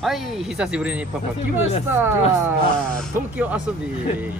はい、久しぶりにパパ来ました。東京遊び。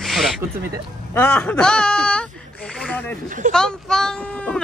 ほら、靴見て。あーあ怒られるーパンパン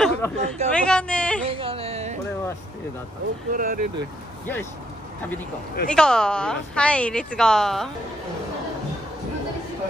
メガネこれは指定だった。怒られる。よし、食べに行こう。行こうはいレッツゴー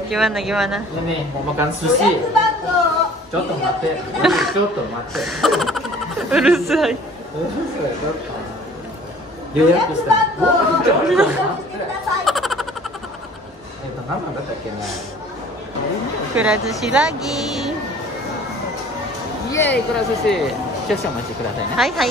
gimana gimana Ini mau makan sushi. Coto mate. Coto mate. うるさい予約した。おちょっと待ってえっと、何番だったっけな。くら寿司ラギイエーイ、くら寿司。少々お待ちくださいね。はいはい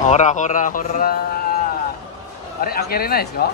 ほらほらほら。あれ、開けれないですか？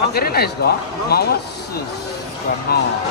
開けれないですか？回すかな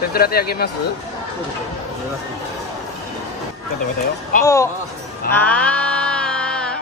天ぷらで揚げます？ちょっと待ってよ。おあ。あ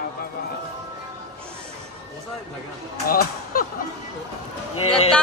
ー。やった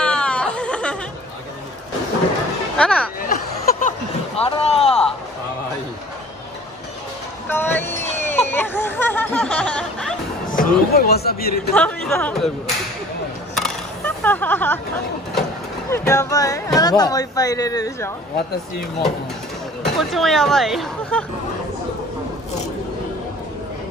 ー。あら。あらかわいい。かわいい。すごいわさび入れてる。涙。やばい。あなたもいっぱい入れるでしょ。私も。こっちもやばい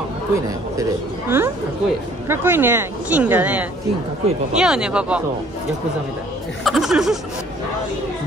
っこいいね、テレ。かんっこいい。かっこいいね金だね金かっこいいパパ。いいよねパパそう、yakuzaみたい。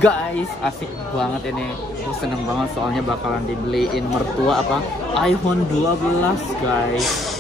Guys, asik banget ini. Aku seneng banget soalnya bakalan dibeliin mertua apa? iPhone 12, guys.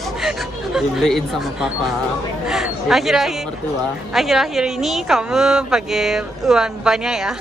Dibeliin sama papa. Dibeliin Akhir-akhir- sama mertua. akhir-akhir ini kamu pakai uang banyak ya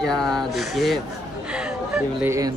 Ya, dikit. Dibeliin.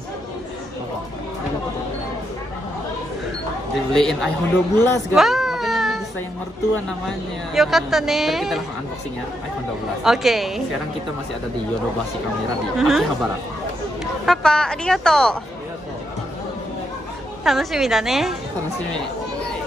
dibeliin iPhone 12 guys. Wow. Makanya sayang mertua namanya. Yokata nih. Ntar kita langsung unboxing ya iPhone 12. Oke. Okay. Sekarang kita masih ada di Yodobashi Kamera di mm-hmm. Akihabara. mm -hmm. Papa, arigato. Arigato. Tanoshimi da ne. Tanoshimi.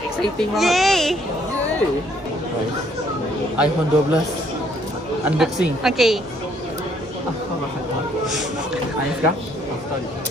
Exciting banget. Yay. Yay. iPhone 12 unboxing. Ah, oke. Okay. Anis ka?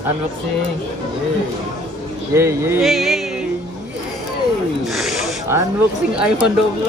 Unboxing. Yay. Yay, yay. Yay, yay. Yeay. Unboxing iPhone 12.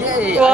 Yeay. わ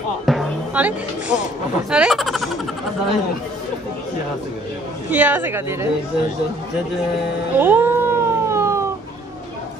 iPhone. ーあれあれ冷や汗が出る Jajan. おー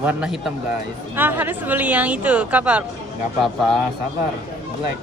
Warna hitam guys. ah harus beli yang itu kabar Gak apa-apa, sabar. Black.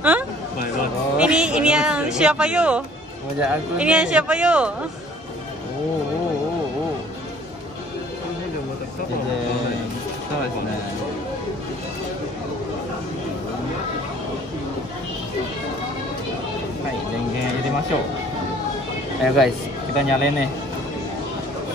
Hah? Oh, ini ini yang siapa yo Wajah aku ini yang nih. siapa yo Oh, oh, oh, oh. そうですね。はい、電源入れましょう。Ayo guys, kita nyalain nih.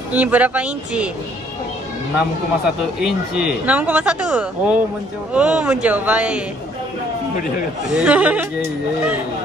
ini berapa inci 6,1 inci. 6,1 Oh, muncul. oh muncul baik Yeay, yeay, yeay, yeay.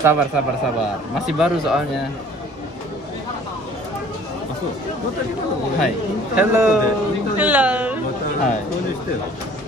Sabar, sabar, sabar. Masih baru soalnya. Masuk. Hai. Hello. hello はい。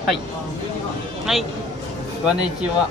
はい。はいこんにちは。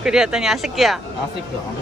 kelihatannya asik ya Asik dong.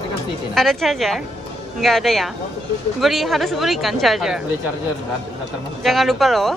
Ini kan titi, nah. ada charger nggak ada ya beli harus belikan Harus charger beli charger, nggak nggak termasuk. jangan lupa loh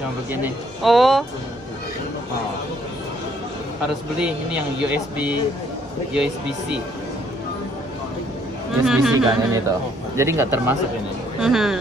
Yang begini. oh Oh. Harus beli ini yang USB USB-C. USB-C kan ini tuh. Jadi nggak termasuk ini. mhm.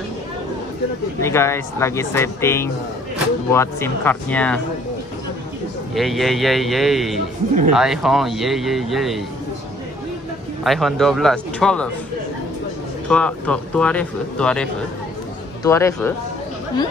Nih guys, lagi setting buat SIM cardnya. Yeay yeay yeay yeay. iPhone yeay yeay yeay. iPhone 12, 12. Tua, tu, 12? 12? 12? ん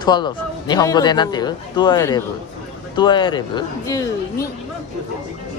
12. 日本語でなんて言う ?12. 12? 12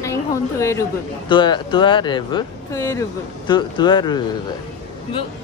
iPhone 12 12? 12 Tu- 12.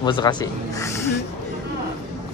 ぶ難しい。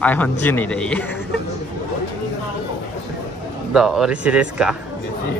iPhone 12でいいどう嬉しいですか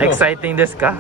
エクサイティングですか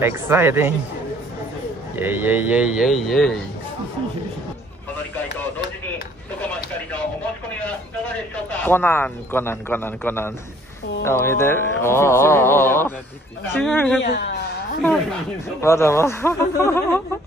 エクサイティングイェイイェイイェイイェイイェイこの理解と同時に外間光のお申し込みはいかがでしょうか？コナンコナンコナンコナン 어미들 어. 어. 어, 어 지금 맞아 맞아.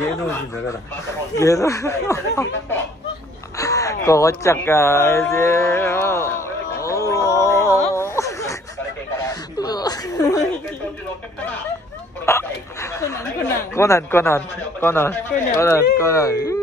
얘도 지나가라. 얘도. 그거 잠깐 이제. 코난 코난 코난 코난 코난 코난.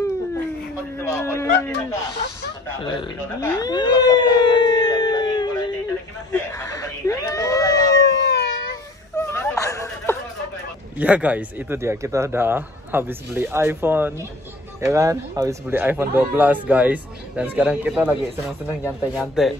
Ya guys, itu dia. Kita udah habis beli iPhone ya kan? Habis beli iPhone 12 guys. Dan sekarang kita lagi senang-senang nyantai-nyantai.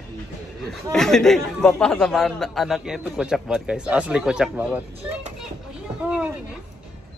Ini bapak sama an- anaknya itu kocak banget guys. Asli kocak banget.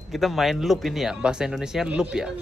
Kita main loop ini ya. Bahasa Indonesia loop ya.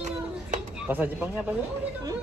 Bahasa Jepangnya apa sih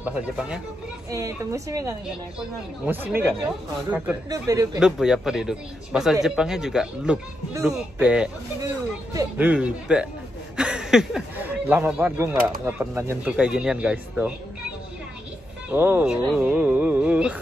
bahasa Jepangnya? Eh, itu kan ya? Oh, lupe. Lupe, lupe. Ya pada lupe. Bahasa. Jepangnya juga lup. Lupe. Lupe. Lama banget gue nggak nggak pernah nyentuh kayak ginian guys tuh. Oh. oh, oh, oh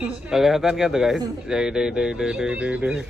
Kelihatan kan tuh guys? Dari dari dari dari dari dari.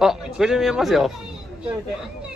Oh, これで見えますよ。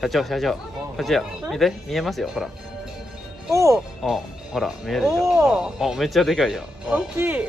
社長、社長、こちら見て見えますよ、ほら。おおおほら見えるでしょおめっちゃでかいよ大きい。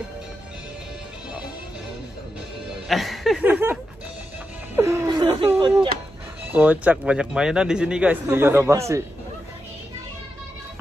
こっちゃ。 Kocak banyak mainan di sini guys di Yodobashi.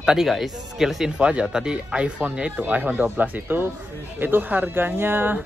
Tadi guys, skills info aja. Tadi iPhone-nya itu, iPhone 12 itu itu harganya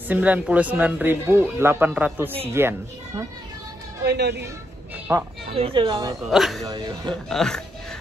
99.800 yen. お祈り。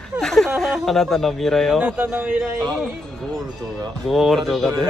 あなたの未来を。あなたの未来。ゴールドが。ゴールドが出る。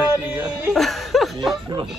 見えてます。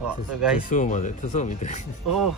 あ、すごい。手相まで、手相見て。お。あ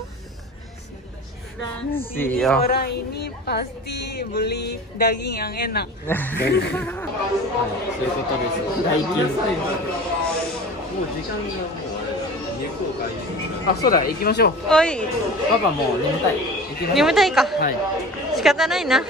あ。Dan ini Iya. orang ini pasti beli daging yang enak. そういうことです。大金。もう時間がもうあれ猫を借りる。あ、そうだ、行きましょう。おい、パパもう眠たい。行きましょう眠たいか。はい。仕方ないな。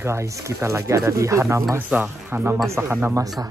Guys, kita lagi ada di Hanamasa. Hanamasa, Hanamasa.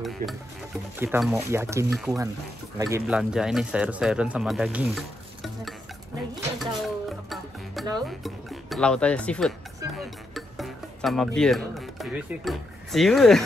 Kita mau yakinikuan. Lagi belanja ini sayur-sayuran sama daging. Daging atau laut? Laut aja seafood. Seafood. Sama bir seafood. Seafood.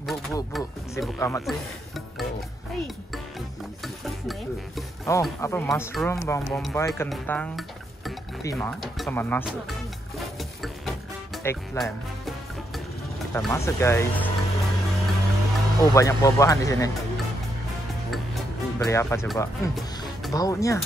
Bu bu bu. Sibuk amat sih. Oh, apa mushroom, bawang bombay, kentang, timah, sama nasi. Eggplant. Kita masuk guys. Oh, banyak buah-buahan di sini. Beli apa coba? Hmm, baunya.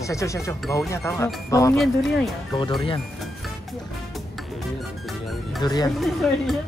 Syacu, syacu, baunya tahu nggak? Bau apa? durian ya? Bau durian. Durian. Durian.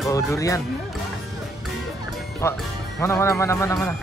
Bau durian. Oh, mana mana mana mana mana?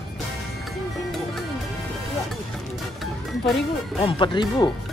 Empat ribu. Oh, 4000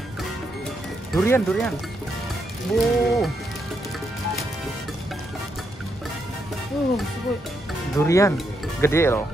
Durian, durian. Bu, Oh, すごい。 durian. Gede loh.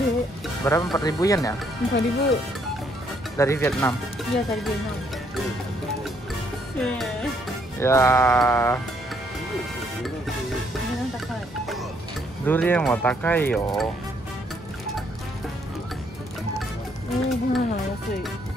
Gede. Berapa 4000 yen ya? Empat ribu. Dari Vietnam. Iya, tadi dia enam. Eh, Ya, ini takai. durian mau takai yo. Oh, banana 安い。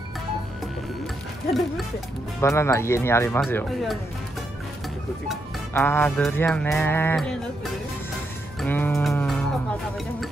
なんでぶって。 Banana 家にありますよあ。るある。 Ah, durian ド ne. リアンどうする？ Hmm. パパ食べてほしい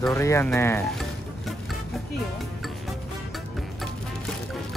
な。 Durian ne. 美味しいよ。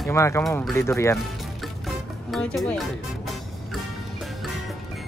Gimana kamu mau beli durian? Mau coba ya?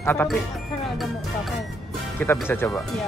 Ah, tapi Karena ada mau apa? kita bisa coba. Iya.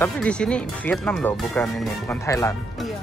Tapi di sini Vietnam loh, bukan ini, bukan Thailand. Iya.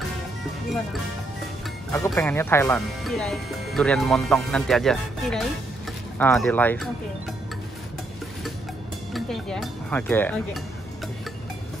Gimana? Aku pengennya Thailand. Di live. Durian montong nanti aja. Di live? Ah, di live. Oke. Nanti aja. Oke. Oke.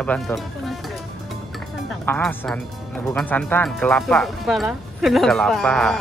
Apa tuh? Coconut. Santan. Ah, san bukan santan, kelapa. Kepala. Kenapa? Kelapa.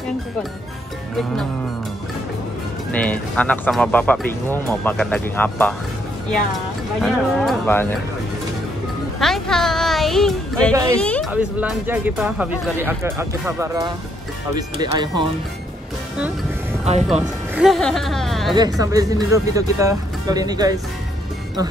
Yang. Vietnam. Hmm. Nih, anak sama bapak bingung mau makan daging apa. Ya, banyak Ah, loh. banyak. Hai hai. Hai Jadi guys, habis belanja kita, habis dari Ak- Akihabara, habis beli iPhone. Hah? iPhone. Oke, sampai sini dulu video kita kali ini guys. Ah,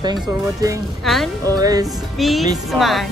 thanks for watching. and Always be, smart.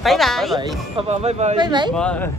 Bye bye. Bye bye. Bye bye. Bye bye. Bye.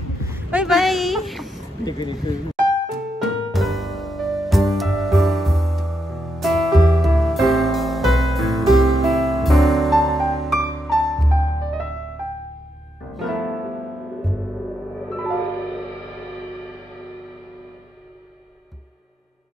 Bye bye. Bye.